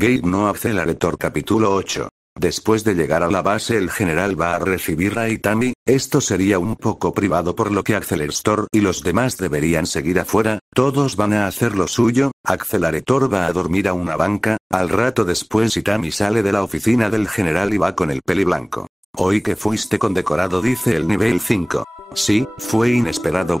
Gate no Accelerator capítulo 8. Después de llegar a la base el general va a recibir a Itami, esto sería un poco privado por lo que Accelerator y los demás deberían seguir afuera, todos van a hacer lo suyo, Accelerator va a dormir a una banca, al rato después Itami sale de la oficina del general y va con el peli blanco. Hoy que fuiste condecorado dice el nivel 5. Sí, fue inesperado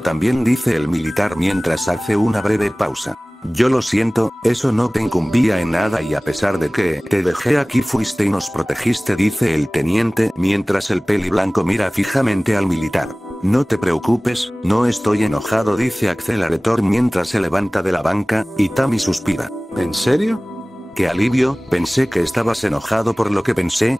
también dice el militar mientras hace una breve pausa. Yo lo siento, eso no te incumbía en nada y a pesar de que te dejé aquí fuiste y nos protegiste dice el teniente mientras el peli blanco mira fijamente al militar. No te preocupes, no estoy enojado dice Accelerator mientras se levanta de la banca, y Tammy suspira. ¿En serio? Qué alivio, pensé que estabas enojado por lo que pensé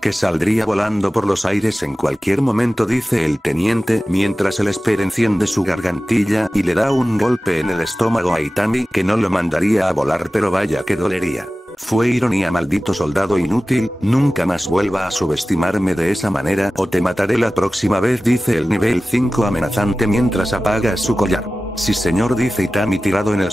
que saldría volando por los aires en cualquier momento dice el teniente mientras el esper enciende su gargantilla y le da un golpe en el estómago a Itami que no lo mandaría a volar pero vaya que dolería. Fue ironía maldito soldado inútil, nunca más vuelva a subestimarme de esa manera o te mataré la próxima vez dice el nivel 5 amenazante mientras apaga su collar. Sí señor dice Itami tirado en el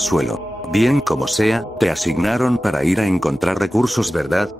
suelo. Bien como sea, te asignaron para ir a encontrar recursos, ¿verdad?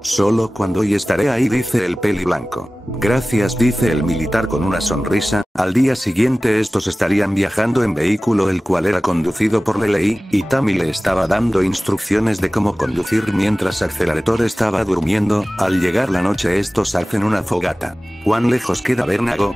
Solo cuando y estaré ahí, dice el peli blanco. Gracias, dice el militar con una sonrisa. Al día siguiente estos estarían viajando en vehículo el cual era conducido por Lelei, y Tammy le estaba dando instrucciones de cómo conducir mientras Accelerator estaba durmiendo. Al llegar la noche estos hacen una fogata. ¿Cuán lejos queda Bernago?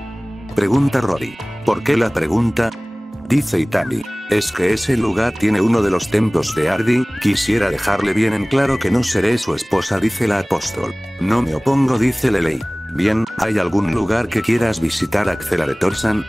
Pregunta Rory. ¿Por qué la pregunta? Dice Itami. Es que ese lugar tiene uno de los templos de Ardi, quisiera dejarle bien en claro que no seré su esposa dice la apóstol. No me opongo dice Lelei. Bien, ¿hay algún lugar que quieras visitar Accelerator-san?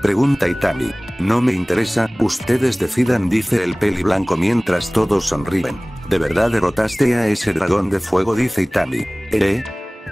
Pregunta Itami. No me interesa, ustedes decidan dice el peli blanco mientras todos sonríen. ¿De verdad derrotaste a ese dragón de fuego dice Itami? ¿Eh?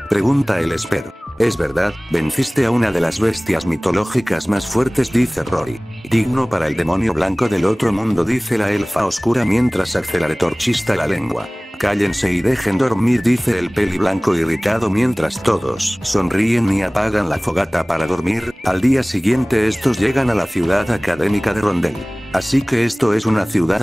Pregunta el espero. Es verdad, venciste a una de las bestias mitológicas más fuertes, dice Rory. Digno para el demonio blanco del otro mundo, dice la elfa oscura mientras Accelerator chista la lengua. Cállense y dejen dormir, dice el peli blanco irritado mientras todos sonríen y apagan la fogata para dormir. Al día siguiente estos llegan a la ciudad académica de Rondel. Así que esto es una ciudad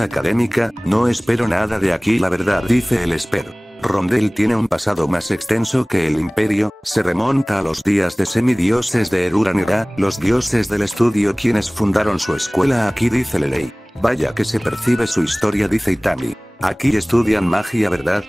académica, no espero nada de aquí, la verdad, dice el espero. Rondel tiene un pasado más extenso que el imperio, se remonta a los días de semidioses de Eruranira, los dioses del estudio quienes fundaron su escuela aquí dice Lelei. Vaya que se percibe su historia dice Itami. Aquí estudian magia verdad,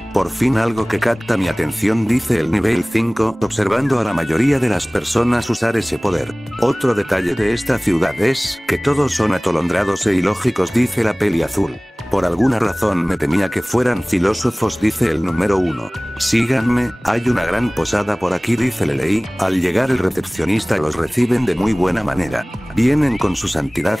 por fin algo que capta mi atención dice el nivel 5, observando a la mayoría de las personas usar ese poder. Otro detalle de esta ciudad es que todos son atolondrados e ilógicos dice la peli azul. Por alguna razón me temía que fueran filósofos dice el número uno. Síganme, hay una gran posada por aquí dice Lelei, al llegar el recepcionista los reciben de muy buena manera. ¿Vienen con su santidad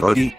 Rory?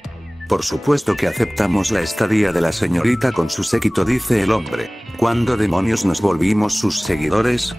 Por supuesto que aceptamos la estadía de la señorita con su séquito dice el hombre. ¿Cuándo demonios nos volvimos sus seguidores?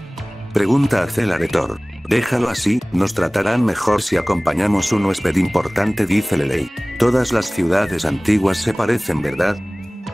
Pregunta Accelerator. Déjalo así, nos tratarán mejor si acompañamos un huésped importante dice Lelei. Todas las ciudades antiguas se parecen ¿verdad?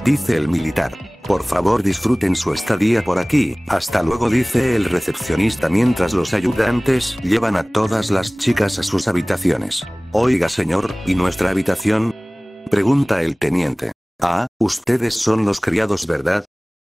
Dice el militar. Por favor disfruten su estadía por aquí, hasta luego dice el recepcionista mientras los ayudantes llevan a todas las chicas a sus habitaciones. Oiga señor, ¿y nuestra habitación? Pregunta el teniente. Ah, ustedes son los criados ¿verdad?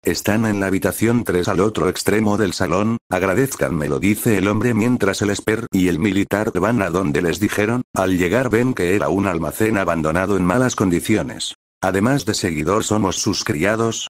Están en la habitación 3 al otro extremo del salón, agradezcanme dice el hombre mientras el esper y el militar van a donde les dijeron, al llegar ven que era un almacén abandonado en malas condiciones. Además de seguidor somos sus criados.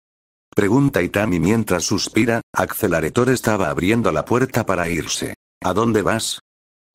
Pregunta Itami mientras suspira, Accelerator estaba abriendo la puerta para irse. ¿A dónde vas?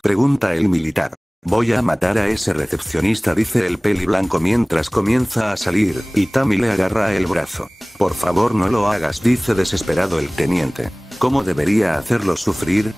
Pregunta el militar. Voy a matar a ese recepcionista dice el peli blanco mientras comienza a salir, y Tami le agarra el brazo. Por favor no lo hagas dice desesperado el teniente. ¿Cómo debería hacerlo sufrir?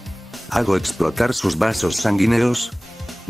¿Hago explotar sus vasos sanguíneos?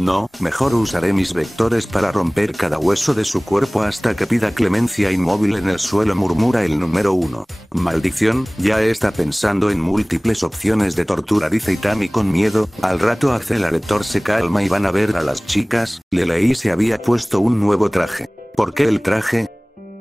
No, mejor usaré mis vectores para romper cada hueso de su cuerpo hasta que pida clemencia inmóvil en el suelo murmura el número uno. Maldición, ya está pensando en múltiples opciones de tortura dice Itami con miedo, al rato Accelerator se calma y van a ver a las chicas, le leí se había puesto un nuevo traje. ¿Por qué el traje?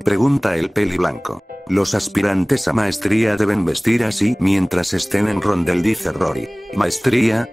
Pregunta el peli blanco. Los aspirantes a maestría deben vestir así mientras estén en rondel dice Rory. ¿Maestría?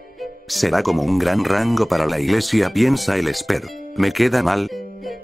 Será como un gran rango para la iglesia, piensa el esper. ¿Me queda mal?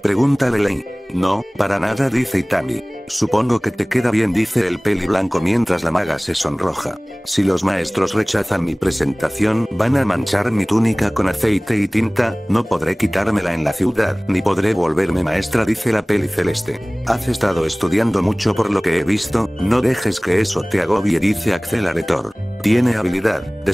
Pregunta Lei. No, para nada, dice Itami. Supongo que te queda bien, dice el peli blanco mientras la maga se sonroja. Si los maestros rechazan mi presentación, van a manchar mi túnica con aceite y tinta, no podré quitármela en la ciudad, ni podré volverme maestra, dice la peli celeste. Has estado estudiando mucho por lo que he visto, no dejes que eso te agobie, dice Accelerator. Tiene habilidad, de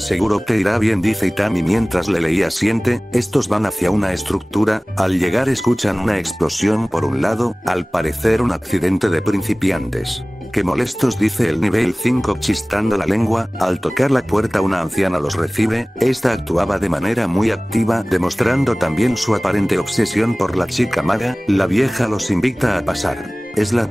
seguro te irá bien, dice Itami mientras le leía siente, estos van hacia una estructura, al llegar escuchan una explosión por un lado, al parecer un accidente de principiantes. Qué molestos dice el nivel 5 chistando la lengua, al tocar la puerta una anciana los recibe, esta actuaba de manera muy activa demostrando también su aparente obsesión por la chica maga, la vieja los invita a pasar. Es la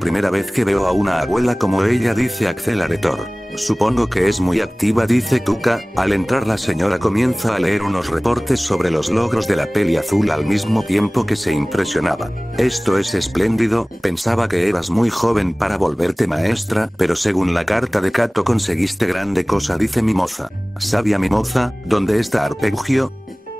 primera vez que veo a una abuela como ella dice Accelerator. Supongo que es muy activa, dice Tuca. Al entrar la señora comienza a leer unos reportes sobre los logros de la peli azul al mismo tiempo que se impresionaba. Esto es espléndido, pensaba que eras muy joven para volverte maestra, pero según la carta de Kato conseguiste grande cosa, dice Mimosa. Sabia Mimosa, ¿dónde está Arpegio?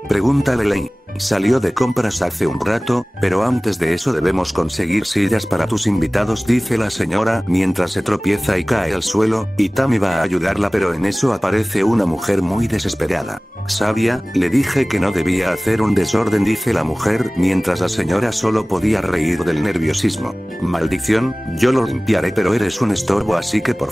Pregunta Lei. Salió de compras hace un rato, pero antes de eso debemos conseguir sillas para tus invitados, dice la señora mientras se tropieza y cae al suelo, y Tammy va a ayudarla pero en eso aparece una mujer muy desesperada. Sabia, le dije que no debía hacer un desorden, dice la mujer, mientras la señora solo podía reír del nerviosismo. Maldición, yo lo limpiaré pero eres un estorbo así que por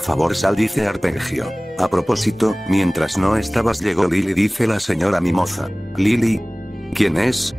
favor sal, dice Arpegio. A propósito, mientras no estabas llegó Lily, dice la señora Mimosa. Lily, ¿Quién es?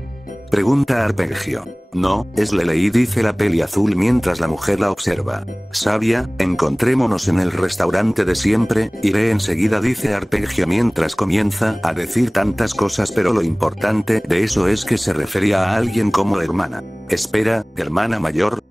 Pregunta Arpegio. No, es Lelei dice la peli azul mientras la mujer la observa. Sabia, encontrémonos en el restaurante de siempre, iré enseguida dice Arpegio mientras comienza a decir tantas cosas pero lo importante de eso es que se refería a alguien como hermana. Espera, hermana mayor.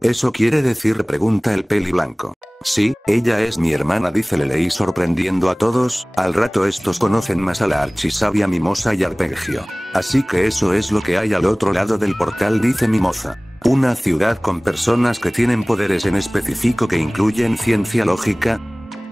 ¿Eso quiere decir? pregunta el peli blanco. Sí, ella es mi hermana, dice Lelei sorprendiendo a todos, al rato estos conocen más a la archisabia Mimosa y Arpegio. Así que eso es lo que hay al otro lado del portal, dice Mimosa. Una ciudad con personas que tienen poderes en específico que incluyen ciencia lógica,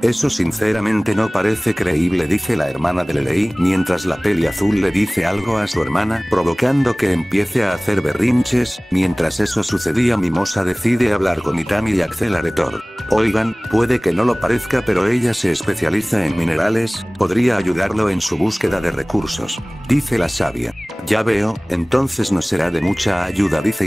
eso sinceramente no parece creíble, dice la hermana de Lelei, mientras la peli azul le dice algo a su hermana, provocando que empiece a hacer berrinches, mientras eso sucedía Mimosa decide hablar con Itami y Accelerator. Oigan, puede que no lo parezca pero ella se especializa en minerales, podría ayudarlo en su búsqueda de recursos. Dice la sabia. Ya veo, entonces no será de mucha ayuda dice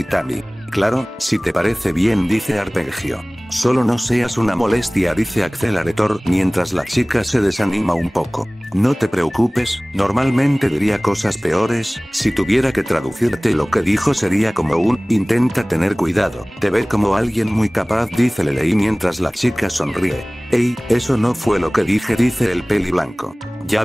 Itami. Claro, si te parece bien dice Arpegio. Solo no seas una molestia, dice Accelerator, mientras la chica se desanima un poco. No te preocupes, normalmente diría cosas peores, si tuviera que traducirte lo que dijo sería como un, intenta tener cuidado, te ve como alguien muy capaz, dice Lelei mientras la chica sonríe. Ey, eso no fue lo que dije, dice el peli blanco. Ya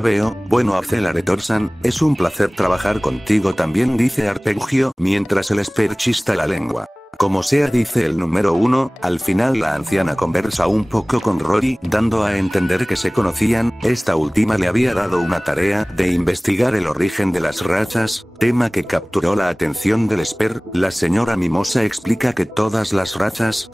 veo, bueno Accelerator-san, es un placer trabajar contigo también dice Arpegio, mientras el esperchista la lengua. Como sea dice el número uno, al final la anciana conversa un poco con Rory, dando a entender que se conocían, esta última le había dado una tarea, de investigar el origen de las rachas, tema que capturó la atención del Esper, la señora Mimosa explica que todas las rachas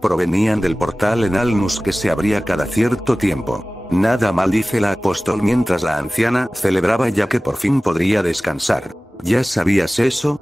provenían del portal en Alnus que se abría cada cierto tiempo. Nada mal dice la apóstol mientras la anciana celebraba ya que por fin podría descansar. ¿Ya sabías eso?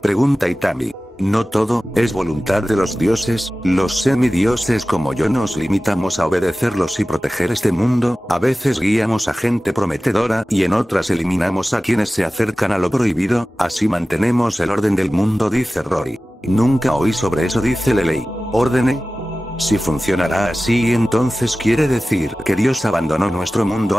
Pregunta Itami. No todo, es voluntad de los dioses, los semidioses como yo nos limitamos a obedecerlos y proteger este mundo, a veces guiamos a gente prometedora y en otras eliminamos a quienes se acercan a lo prohibido, así mantenemos el orden del mundo dice Rory. Nunca oí sobre eso dice Lelei. ¿Ordene? Si funcionará así entonces quiere decir que Dios abandonó nuestro mundo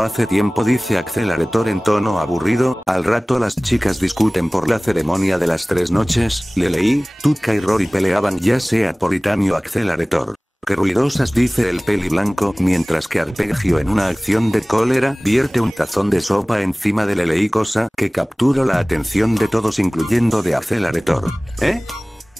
hace tiempo dice Accelerator en tono aburrido, al rato las chicas discuten por la ceremonia de las tres noches, le leí, Tutka y Rory peleaban ya sea por Itami o Accelerator. Que ruidosas dice el peli blanco mientras que Arpegio en una acción de cólera vierte un tazón de sopa encima de Lelei cosa que captura la atención de todos incluyendo de Accelerator. ¿Eh?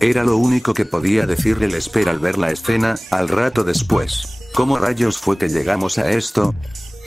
Era lo único que podía decirle el espera al ver la escena, al rato después. ¿Cómo rayos fue que llegamos a esto?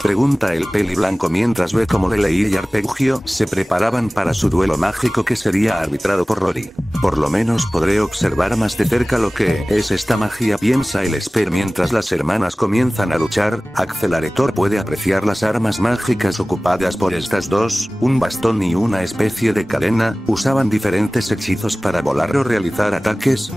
Pregunta el peli blanco mientras ve cómo Lelei y Arpegio se preparaban para su duelo mágico que sería arbitrado por Rory. Por lo menos podré observar más de cerca lo que es esta magia piensa el Esper mientras las hermanas comienzan a luchar, Accelerator puede apreciar las armas mágicas ocupadas por estas dos, un bastón y una especie de cadena, usaban diferentes hechizos para volar o realizar ataques,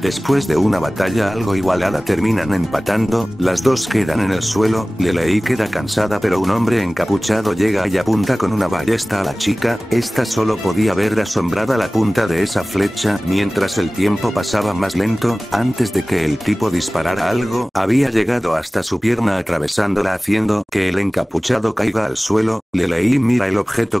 después de una batalla algo igualada terminan empatando, las dos quedan en el suelo, Lelei queda cansada pero un hombre encapuchado llega y apunta con una ballesta a la chica, esta solo podía ver asombrada la punta de esa flecha mientras el tiempo pasaba más lento, antes de que el tipo disparara algo, había llegado hasta su pierna atravesándola haciendo que el encapuchado caiga al suelo, le leí mira el objeto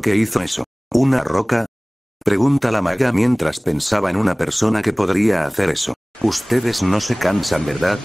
que hizo eso. ¿Una roca? Pregunta la maga mientras pensaba en una persona que podría hacer eso. Ustedes no se cansan, ¿verdad?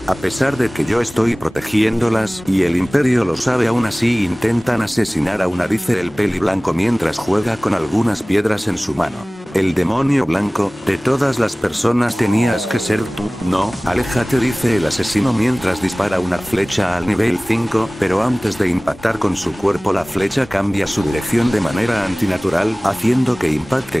A pesar de que yo estoy protegiéndolas y el imperio lo sabe aún así intentan asesinar a una dice el peli blanco mientras juega con algunas piedras en su mano. El demonio blanco, de todas las personas tenías que ser tú, no, aléjate dice el asesino mientras dispara una flecha al nivel 5, pero antes de impactar con su cuerpo la flecha cambia su dirección de manera antinatural, haciendo que impacte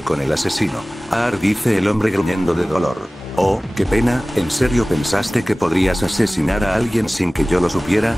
con el asesino. Ar dice el hombre gruñendo de dolor. Oh, qué pena, ¿en serio pensaste que podrías asesinar a alguien sin que yo lo supiera?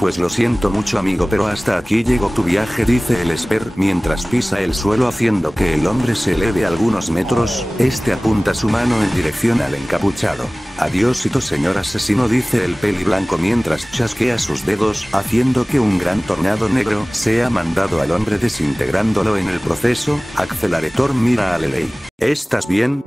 Pues lo siento mucho amigo pero hasta aquí llegó tu viaje dice el Esper mientras pisa el suelo haciendo que el hombre se eleve algunos metros, este apunta su mano en dirección al encapuchado. Adiósito señor asesino dice el peli blanco mientras chasquea sus dedos haciendo que un gran tornado negro sea mandado al hombre desintegrándolo en el proceso, Accelerator mira a Lelei. ¿Estás bien?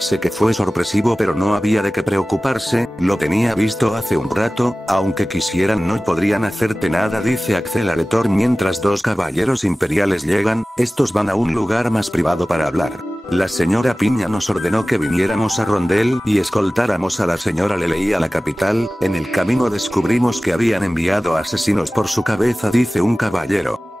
Sé que fue sorpresivo pero no había de qué preocuparse, lo tenía visto hace un rato, aunque quisieran no podrían hacerte nada dice Accelerator mientras dos caballeros imperiales llegan, estos van a un lugar más privado para hablar. La señora Piña nos ordenó que viniéramos a Rondel y escoltáramos a la señora Lelei a la capital, en el camino descubrimos que habían enviado asesinos por su cabeza dice un caballero.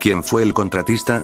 ¿Quién fue el contratista?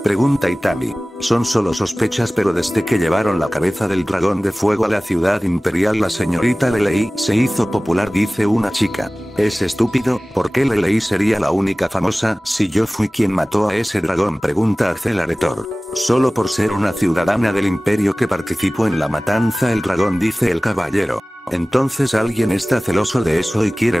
Pregunta Itami. Son solo sospechas pero desde que llevaron la cabeza del dragón de fuego a la ciudad imperial la señorita Lelei se hizo popular dice una chica. Es estúpido, ¿por qué Lelei sería la única famosa si yo fui quien mató a ese dragón? Pregunta Accelerator. Solo por ser una ciudadana del imperio que participó en la matanza el dragón dice el caballero. Entonces alguien está celoso de eso y quiere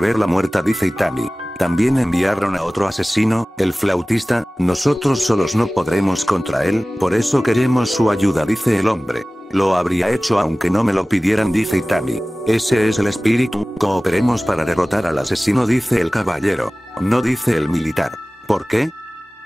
verla muerta dice Itami. También enviaron a otro asesino, el flautista, nosotros solos no podremos contra él, por eso queremos su ayuda dice el hombre. Lo habría hecho aunque no me lo pidieran dice Itami. Ese es el espíritu, cooperemos para derrotar al asesino dice el caballero. No dice el militar. ¿Por qué?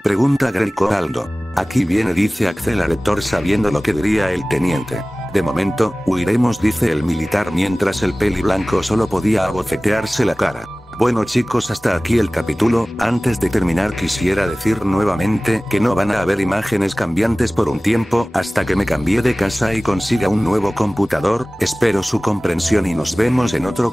Pregunta Greco Aldo. Aquí viene dice Accelerator sabiendo lo que diría el teniente. De momento, huiremos dice el militar mientras el peli blanco solo podía abofetearse la cara. Bueno chicos hasta aquí el capítulo, antes de terminar quisiera decir nuevamente que no van a haber imágenes cambiantes por un tiempo, hasta que me cambie de casa y consiga un nuevo computador, espero su comprensión y nos vemos en otro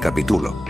capítulo.